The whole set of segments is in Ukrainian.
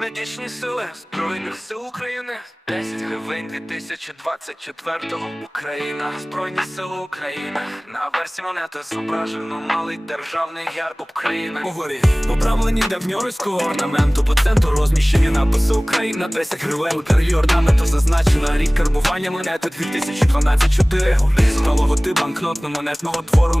Медичні сили Збройних сил України. 10 гривень 2024-го Україна, Збройні сили України. На версії монети зображено малий державний герб України. Угорі поправлені давньоруського орнаменту По центру розміщені написи Україна 10 гривень. Перші орнаменту зазначено рік карбування монети 2012-4 Вниз та логотип банкнотно-монетного двору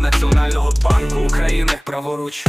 Національного банку України. Праворуч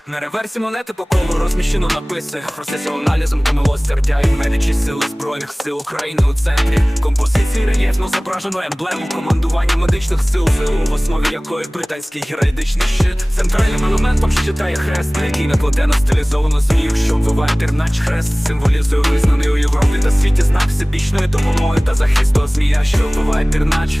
на реверсі монети по колу розміщено написи Процесіоналізм та милосердя і медичі сили Збройних сил України у центрі. Композиції рельєфно зображено емблему командування медичних сил. ЗСУ, в основі якої британський геральдичний щит. Центральним елементом щита є хрест, на який накладено стилізовано змію, що вбиває тернач хрест Символізує визнаний у Європі та світі знак всебічної допомоги та захисту. Змія, що вбиває тернач,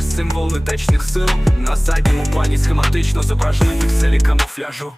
символ медичних сил. На задньому плані схематично зображений пікселі камуфляжу.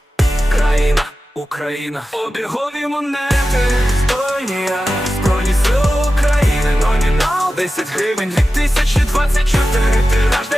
Країна, Україна, обігові монети, 10 гривень, 2024, тираж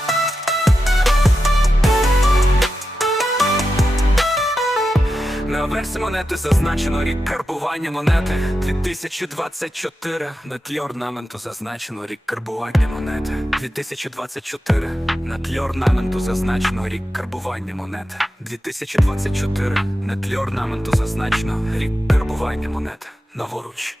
На версі монети зазначено рік карбування монети. 2024 На тлі орнаменту зазначено рік карбування монети. 2024 На тлі орнаменту зазначено рік карбування монети. 2024 На тлі орнаменту зазначено рік карбування монети. Новоруч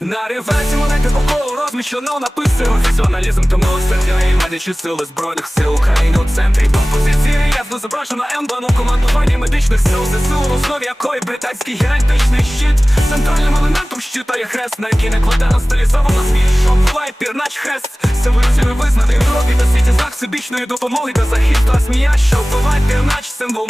на реверсі монети по колу розміщено написи Офіціоналізм та милосердя і медичні сили Збройних сил України у центрі композиції. Ясно зображено емблему командування медичних сил ЗСУ, в основі якої британський геральдичний щит. Центральним елементом щита є хрест, на який накладено стилізовано змій Що вбиває пірнач хрест. Символізує визнаний в Європі та світі знак всебічної допомоги та захисту. Змія, що вбиває пірнач, символ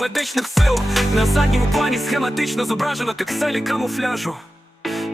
медичних сил. На задньому плані схематично зображено пікселі камуфляжу.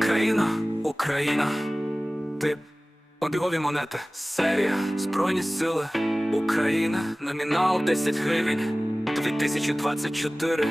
Країна, Україна, тип, обігові монети, серія, Збройні сили, Україна, номінал 10 гривень, 2024,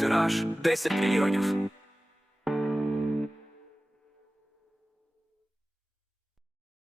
тираж 10 мільйонів.